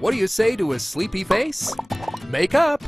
What do you say to a sleepy face? Makeup!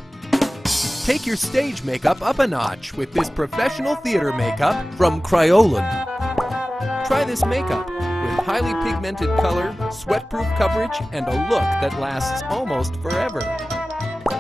Take your stage makeup up a notch with this professional theater makeup from Kryolan. Try this makeup with highly pigmented color, sweatproof coverage, and a look that lasts almost forever.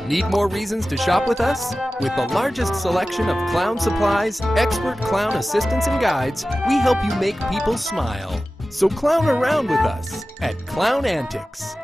Need more reasons to shop with us? With the largest selection of clown supplies, expert clown assistants and guides, we help you make people smile. So clown around with us at Clown Antics.